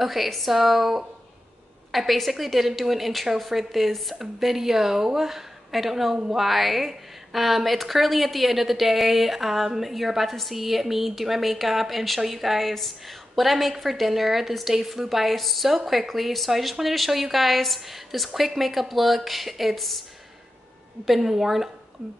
Okay, so I basically didn't do an intro for this video. I don't know why. Um, it's currently at the end of the day. Um, you're about to see me do my makeup and show you guys what I make for dinner. This day flew by so quickly, so I just wanted to show you guys this quick makeup look. It's been worn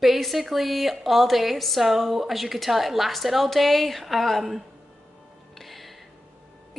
basically all day, so as you could tell, it lasted all day. Um,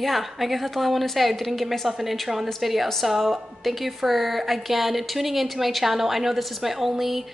yeah, I guess that's all I want to say. I didn't give myself an intro on this video. So thank you for, again, tuning into my channel. I know this is my only,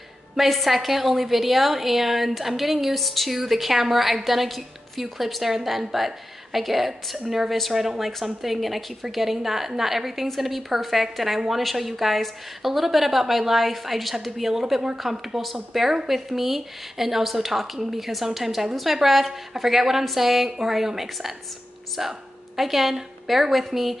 my second only video and I'm getting used to the camera. I've done a few clips there and then, but I get nervous or I don't like something and I keep forgetting that not everything's gonna be perfect and I wanna show you guys a little bit about my life. I just have to be a little bit more comfortable. So bear with me and also talking because sometimes I lose my breath, I forget what I'm saying or I don't make sense. So again bear with me.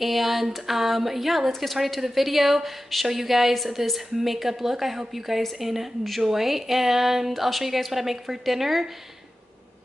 And um, yeah let's get started to the video show you guys this makeup look. I hope you guys enjoy and i'll show you guys what i make for dinner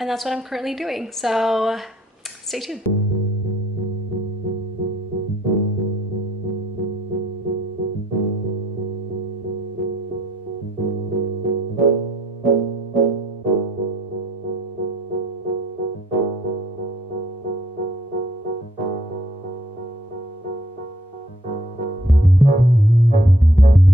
and that's what i'm currently doing. So stay tuned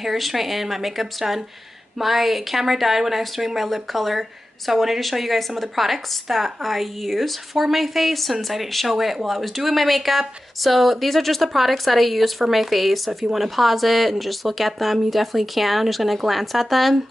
hair is straightened, my makeup's done. My camera died when I was doing my lip color. So I wanted to show you guys some of the products that I use for my face since I didn't show it while I was doing my makeup. So these are just the products that I use for my face. So if you want to pause it and just look at them, you definitely can. I'm just going to glance at them.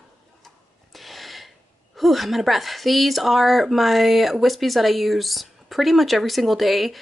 Whew, I'm out of breath. These are my wispies that I use pretty much every single day.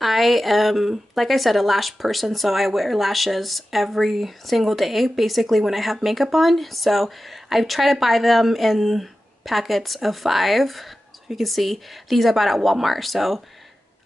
I am, like I said, a lash person, so I wear lashes every single day, basically when I have makeup on. So I try to buy them in packets of five. So you can see, these I bought at Walmart. So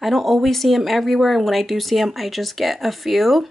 I don't always see them everywhere, and when I do see them, I just get a few.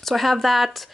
So I have that,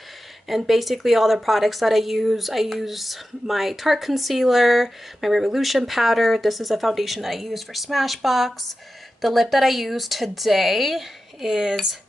and basically all the products that I use, I use my Tarte Concealer, my Revolution Powder. This is a foundation that I use for Smashbox. The lip that I use today is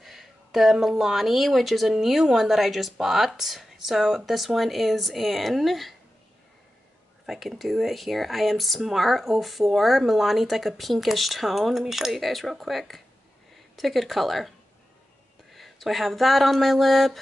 the Milani, which is a new one that I just bought. So this one is in, if I can do it here, I am Smart 04. Milani, it's like a pinkish tone. Let me show you guys real quick. It's a good color. So I have that on my lip,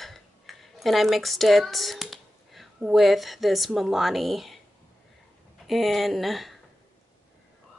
and I mixed it with this Milani in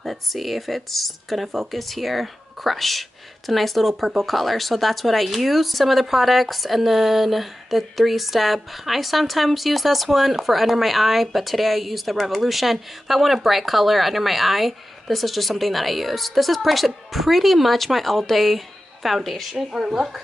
let's see if it's gonna focus here. Crush. It's a nice little purple color so that's what I use. Some of the products and then the three step I sometimes use this one for under my eye but today I use the revolution. If I want a bright color under my eye this is just something that I use. This is pretty, pretty much my all-day foundation or look.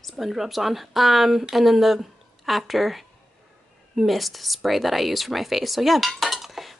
Sponge rubs on um and then the after mist spray that I use for my face. So yeah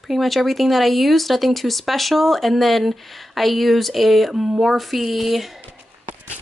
pretty much everything that I use, nothing too special. And then I use a Morphe,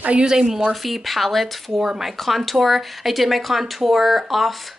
I use a Morphe palette for my contour. I did my contour off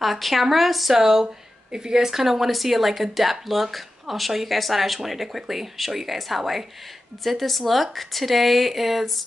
uh, camera, so if you guys kind of want to see it like a depth look, I'll show you guys that. I just wanted to quickly show you guys how I did this look. Today is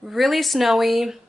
really snowy.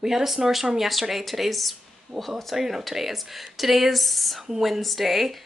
We had a snowstorm yesterday. Today's, well, it's already know today is. Today is Wednesday.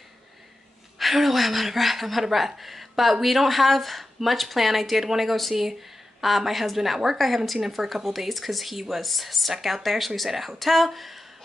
I don't know why I'm out of breath. I'm out of breath. But we don't have much plan. I did want to go see uh, my husband at work. I haven't seen him for a couple days because he was stuck out there. So we stayed at a hotel.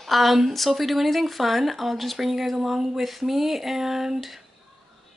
Um, so if we do anything fun, I'll just bring you guys along with me. And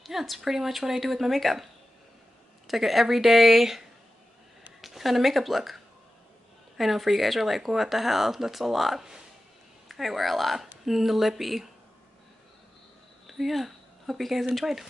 yeah, it's pretty much what I do with my makeup. It's like an everyday kind of makeup look. I know for you guys you're like, what the hell? That's a lot. I wear a lot. And the lippy. Yeah. Hope you guys enjoyed.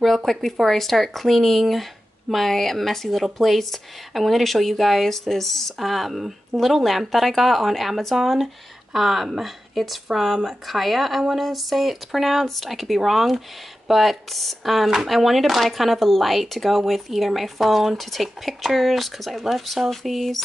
real quick before I start cleaning my messy little place, I wanted to show you guys this um, little lamp that I got on Amazon. Um, it's from Kaya, I want to say it's pronounced. I could be wrong. But um, I wanted to buy kind of a light to go with either my phone to take pictures because I love selfies.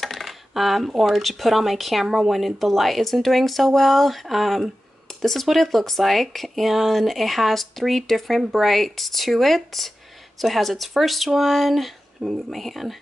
Um, or to put on my camera when the light isn't doing so well. Um, this is what it looks like and it has three different brights to it. So it has its first one, let me move my hand,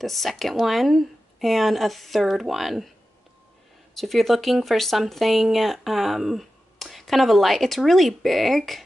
the second one, and a third one. So if you're looking for something um, kind of a light, it's really big.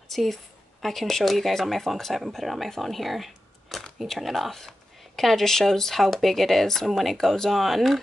Let's see if I can show you guys on my phone because I haven't put it on my phone here. Let me turn it off. Kind of just shows how big it is and when it goes on.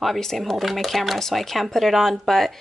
Obviously I'm holding my camera so I can't put it on, but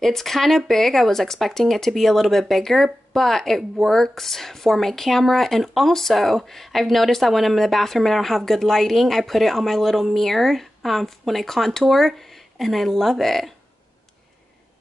it's kind of big. I was expecting it to be a little bit bigger, but it works for my camera. And also, I've noticed that when I'm in the bathroom and I don't have good lighting, I put it on my little mirror um, when I contour, and I love it.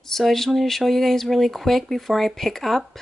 So I just wanted to show you guys really quick before I pick up.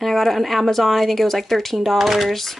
And I got it on Amazon. I think it was like $13.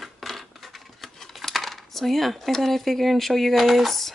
So yeah, I thought I'd figure and show you guys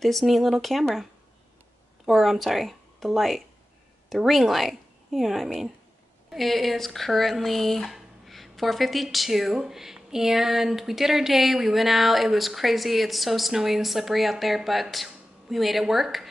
this neat little camera. Or I'm sorry, the light, the ring light, you know what I mean. It is currently 4.52 and we did our day, we went out, it was crazy, it's so snowy and slippery out there, but we made it work.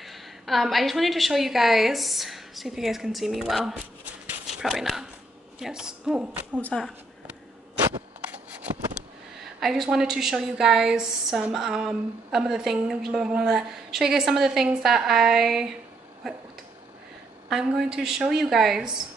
Um, I just wanted to show you guys, see if you guys can see me well. Probably not. Yes. Oh, what was that? I just wanted to show you guys some um, some of the things, blah, blah, blah, show you guys some of the things that I I'm going to show you guys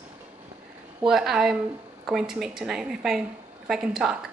what I'm going to make tonight if I if I can talk.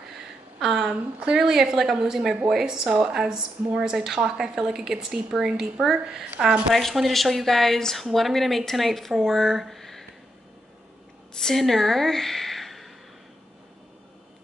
Um, clearly I feel like I'm losing my voice so as more as I talk I feel like it gets deeper and deeper. Um, but I just wanted to show you guys what I'm gonna make tonight for dinner.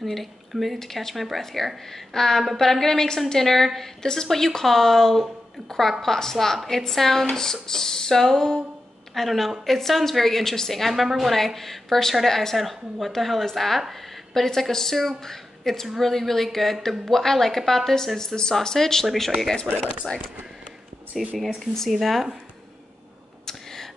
I need to I'm going to catch my breath here. Um, but I'm gonna make some dinner. This is what you call crock pot slop. It sounds so I don't know. It sounds very interesting. I remember when I first heard it, I said, what the hell is that? But it's like a soup. It's really, really good. The, what I like about this is the sausage. Let me show you guys what it looks like. See if you guys can see that.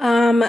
Um,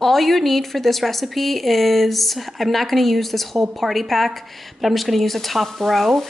all you need for this recipe is, I'm not gonna use this whole party pack, but I'm just gonna use the top row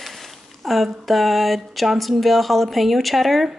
of the Johnsonville jalapeno cheddar.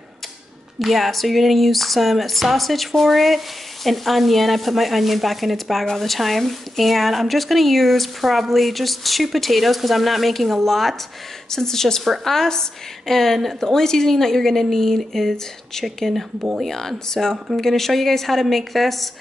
Yeah, so you're gonna use some sausage for it an onion. I put my onion back in its bag all the time. And I'm just gonna use probably just two potatoes because I'm not making a lot since it's just for us. And the only seasoning that you're gonna need is chicken bouillon. So I'm gonna show you guys how to make this.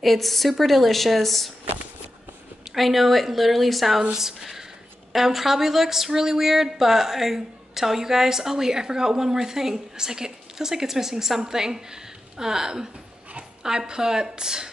It's super delicious. I know it literally sounds and probably looks really weird, but I tell you guys, oh wait, I forgot one more thing. It's like it feels like it's missing something. Um, I put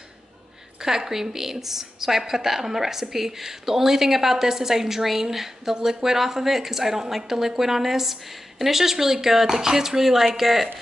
cut green beans. So I put that on the recipe. The only thing about this is I drain the liquid off of it because I don't like the liquid on this. And it's just really good. The kids really like it.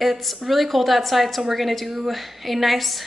It's really cold outside, so we're gonna do a nice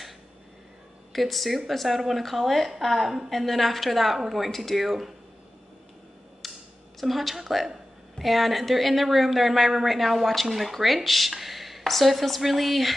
good soup, as I would wanna call it. Um, and then after that, we're going to do some hot chocolate. And they're in the room, they're in my room right now watching The Grinch. So it feels really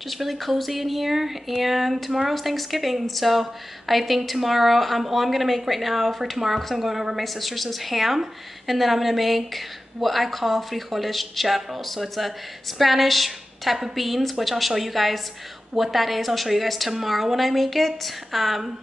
just really cozy in here and tomorrow's Thanksgiving. So I think tomorrow um, all I'm gonna make right now for tomorrow because I'm going over my sister's is ham and then I'm gonna make what I call frijoles charros so it's a Spanish type of beans which I'll show you guys what that is. I'll show you guys tomorrow when I make it. Um,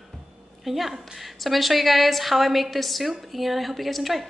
and yeah. So I'm gonna show you guys how I make this soup and I hope you guys enjoy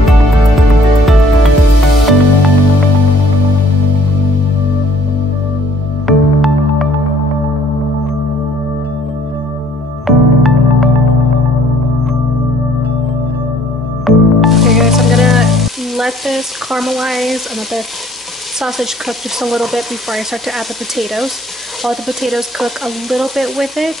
this caramelize the sausage cook just a little bit before I start to add the potatoes. I'll let the potatoes cook a little bit with it.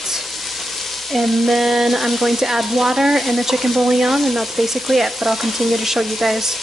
And then I'm going to add water and the chicken bouillon and that's basically it. But I'll continue to show you guys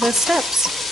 the steps.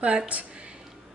But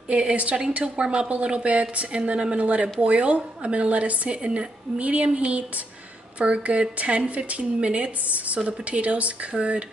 it is starting to warm up a little bit and then I'm gonna let it boil. I'm gonna let it sit in medium heat for a good 10-15 minutes so the potatoes could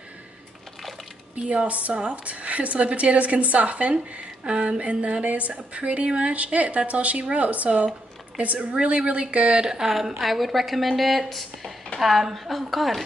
be all soft so the potatoes can soften. Um, and that is pretty much it. That's all she wrote. So it's really really good. Um, I would recommend it. Um, oh god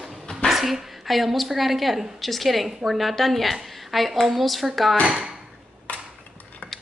see I almost forgot again. Just kidding. We're not done yet. I almost forgot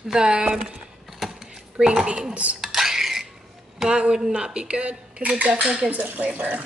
the green beans. That would not be good because it definitely gives it flavor.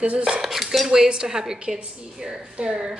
This is good ways to have your kids eat your their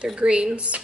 their greens.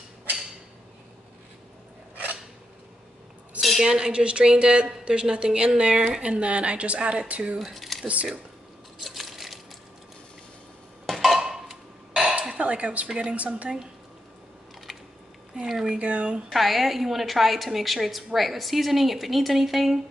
So again, I just drained it. There's nothing in there, and then I just add it to the soup. I felt like I was forgetting something. There we go. Try it. You want to try it to make sure it's right with seasoning, if it needs anything.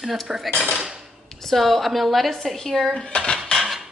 And that's perfect. So I'm going to let it sit here.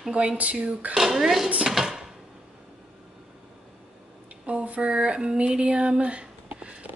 I'm going to cover it over medium.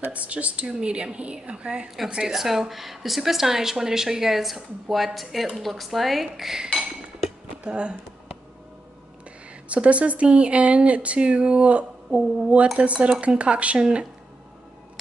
Let's just do medium heat, okay? Let's okay, so the soup is done. I just wanted to show you guys what it looks like. The so this is the end to what this little concoction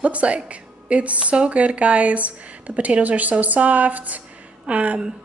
looks like. It's so good, guys. The potatoes are so soft. Um,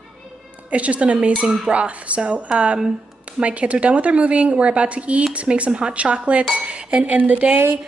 it's just an amazing broth. So um, my kids are done with their moving. We're about to eat, make some hot chocolate, and end the day.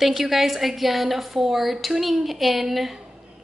Thank you guys again for tuning in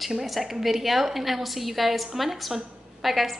to my second video, and I will see you guys on my next one. Bye, guys.